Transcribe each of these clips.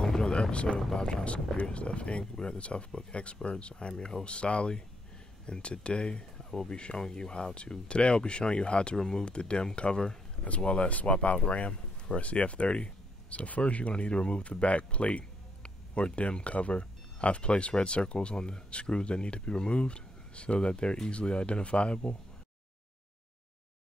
welcome to another episode of Bob Johnson Computer Stuff Inc. We are the Toughbook Experts. I am your host Sally, and today I will be showing you how to. Today I will be showing you how to remove the DIMM cover as well as swap out RAM for a CF30. So first you're going to need to remove the back plate or DIMM cover. I've placed red circles on the screws that need to be removed so that they're easily identifiable.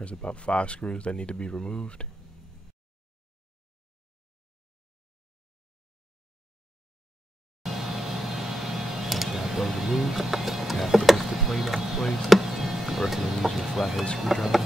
There's about five screws that need to be removed. Now those removed, to lift the plate out of place, or recommend using a flathead screwdriver.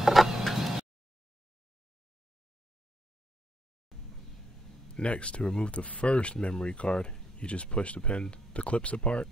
Next, to remove the first memory card, you just push the pin, the clips apart,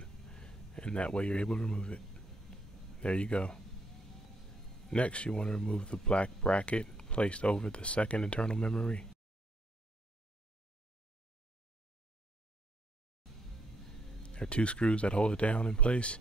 and that way you're able to remove it. There you go. Next, you want to remove the black bracket placed over the second internal memory. There are two screws that hold it down in place.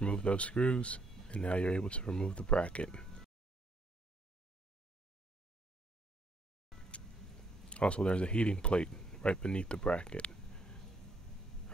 Remove those screws, and now you're able to remove the bracket. Also, there's a heating plate right beneath the bracket.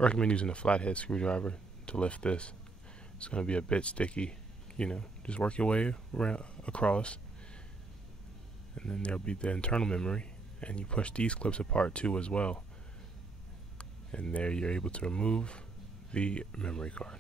I recommend using a flathead screwdriver to lift this. It's going to be a bit sticky you know, just work your way around across. And then there'll be the internal memory. And you push these clips apart too as well. And there you're able to remove the memory card.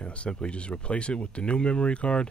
Now simply just replace it with the new memory card.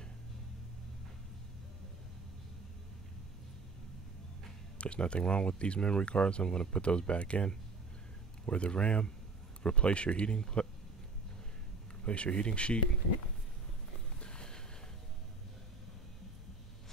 There's nothing wrong with these memory cards. I'm going to put those back in. Where the RAM, replace your heating replace your heating sheet.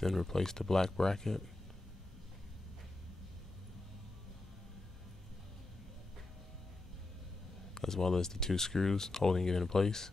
Then replace the black bracket. As well as the two screws holding it in place.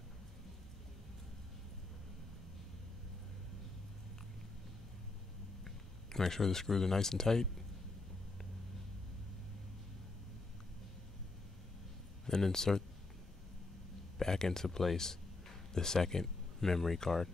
Make sure the screws are nice and tight. Then insert back into place the second memory card.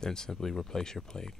Then simply replace your plate.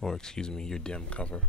Or excuse me, your DIMM cover.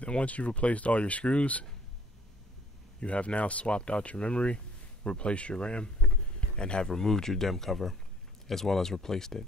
Then once you've replaced all your screws, you have now swapped out your memory, replaced your RAM, and have removed your DIMM cover as well as replaced it.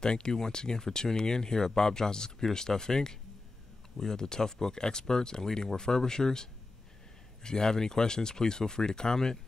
Thank you once again for tuning in here at Bob Johnson's Computer Stuff Inc. We are the Toughbook experts and leading refurbishers. If you have any questions, please feel free to comment.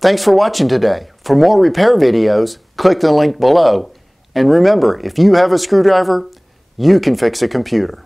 Thanks for watching today. For more repair videos, click the link below. And remember, if you have a screwdriver, you can fix a computer.